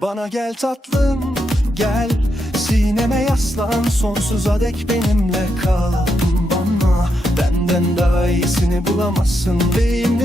Bana gel tatlım gel. Sineme yaslan sonsuza dek benimle kal. Bana benden daha iyisini bulamazsın Beyim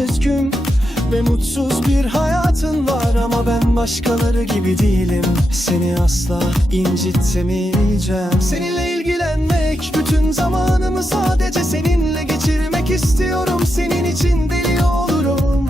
ve mutsuz bir hayatın var Ama ben başkaları gibi değilim. Seni asla incitmeyeceğim. Seninle ilgilenmek bütün zamanımı sadece seninle geçirmek istiyorum. Senin için deli olurum.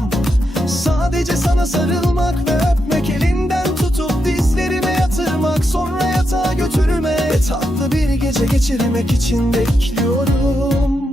Sadece sana sarılmak ve öpmek Elinden tutup dizlerime yatırmak Sonra yatağa götürmek Ve tatlı bir gece geçirmek için bekliyorum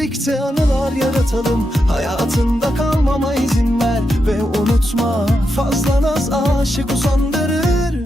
Birlikte anılar yaratalım Hayatında kalmama izin ver Ve unutma fazla naz aşık usandırır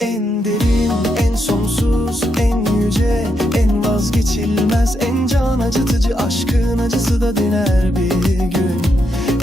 en derin, en sonsuz, en yüce, en vazgeçilmez, en can acıtıcı aşkın acısı da diner bir gün.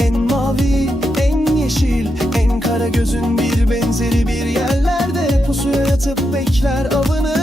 En mavi, en yeşil, en kara gözün bir benzeri bir yerlerde pusuya yatıp bekler avını.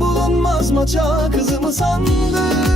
Bulunmaz maça kızımı sandın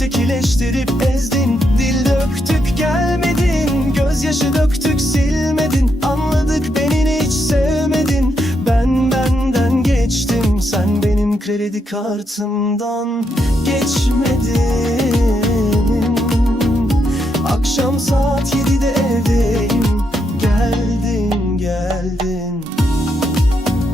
ötekileştirip ezdin. Dil döktük gelmedin. Gözyaşı döktük silmedin. Anladık beni hiç sevmedin. Ben benden geçtim. Sen benim kredi kartımdan geçmedin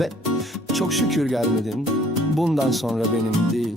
ve çok şükür gelmedin. Bundan sonra benim değil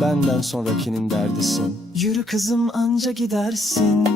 Benden sonrakinin derdisin. Yürü kızım anca gidersin